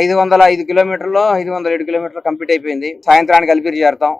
ఐదు వందల ఐదు కిలోమీటర్లో ఐదు వందల ఏడు కిలోమీటర్లు కంప్లీట్ అయిపోయింది. సాయంత్రానికి అలిపిరి చేరుతాం.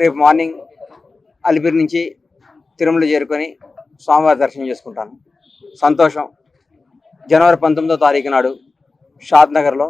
రేపు మార్నింగ్ అలిపిరి నుంచి తిరుమల చేరుకొని స్వామివారి దర్శనం చేసుకుంటాను. సంతోషం. జనవరి పంతొమ్మిదో తారీఖు నాడు షాద్ నగర్లో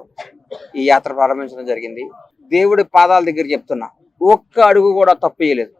ఈ యాత్ర ప్రారంభించడం జరిగింది. దేవుడి పాదాల దగ్గర చెప్తున్నా ఒక్క అడుగు కూడా తప్పు చేయలేదు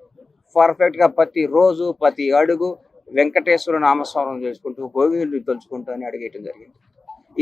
పర్ఫెక్ట్గా ప్రతి రోజు ప్రతి అడుగు వెంకటేశ్వర నామస్మరణ చేసుకుంటూ గోవిందుడిని తలుచుకుంటూ అని అడిగేయటం జరిగింది.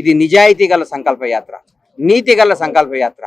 ఇది నిజాయితీ గల సంకల్ప యాత్ర. నీతి గల సంకల్ప యాత్ర.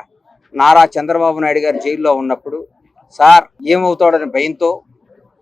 నారా చంద్రబాబు నాయుడు గారు జైల్లో ఉన్నప్పుడు సార్ ఏమవుతాడని భయంతో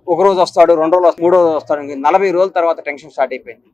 ఒక రోజు వస్తాడు రెండు రోజులు వస్తాడు, మూడో రోజు వస్తాడు నలభై రోజుల తర్వాత టెన్షన్ స్టార్ట్ అయిపోయింది.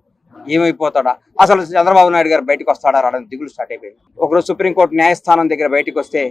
ఏమైపోతాడా? అసలు చంద్రబాబు నాయుడు గారు బయటకు వస్తాడా? రాడని దిగులు స్టార్ట్ అయిపోయింది. ఒకరోజు సుప్రీంకోర్టు న్యాయస్థానం దగ్గర బయటకు వస్తే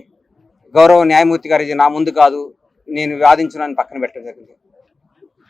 గౌరవ న్యాయమూర్తి గారు ఇది నా ముందు కాదు నేను వాదించడానికి పక్కన పెట్టడం జరిగింది.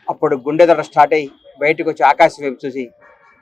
అప్పుడు గుండె దడ స్టార్ట్ అయ్యి బయటకు వచ్చి ఆకాశం వైపు చూసి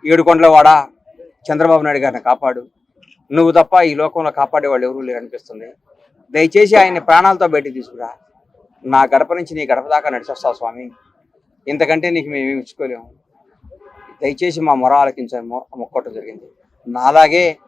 ఏడుకొండలవాడ చంద్రబాబు నాయుడు గారిని కాపాడు నువ్వు తప్ప ఈ లోకంలో కాపాడే వాళ్ళు ఎవరూ లేరు అనిపిస్తుంది. దయచేసి ఆయన ప్రాణాలతో బయటికి తీసుకురా. నా గడప నుంచి నీ గడప దాకా నడిచొస్తావు స్వామి. ఇంతకంటే నీకు మేము ఇచ్చుకోలేము. దయచేసి మా మొర ఆలకించని మొ- జరిగింది. నాలాగే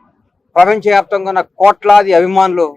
ప్రపంచవ్యాప్తంగా ఉన్న కోట్లాది అభిమానులు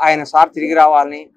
ఆయన సార్ తిరిగి రావాలని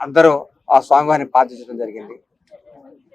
అందరూ ఆ స్వామివారిని ప్రార్థించడం జరిగింది.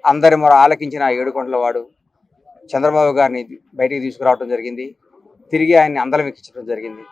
అందరి మొర ఆలకించిన ఏడుకొండల వాడు చంద్రబాబు గారిని బయటికి తీసుకురావడం జరిగింది. తిరిగి ఆయన్ని అందలం ఎక్కించడం జరిగింది.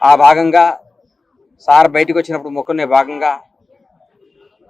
ఆ భాగంగా సార్ బయటకు వచ్చినప్పుడు మొక్కునే భాగంగా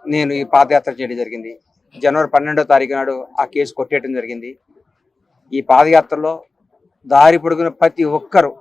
నేను ఈ పాదయాత్ర చేయడం జరిగింది. జనవరి పన్నెండో తారీఖు నాడు ఆ కేసు కొట్టేయడం జరిగింది. ఈ పాదయాత్రలో దారి పొడుగున ప్రతి ఒక్కరు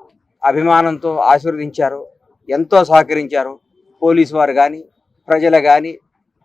అభిమానంతో ఆశీర్వదించారు ఎంతో సహకరించారు. పోలీసు వారు కానీ ప్రజలు కానీ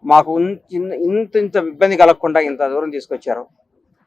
మాకు ఇంత ఇంత ఇబ్బంది కలగకుండా ఇంత దూరం తీసుకొచ్చారు.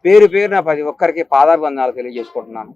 పేరు పేరున ప్రతి ఒక్కరికి పాదాభివందనాలు తెలియజేసుకుంటున్నాను.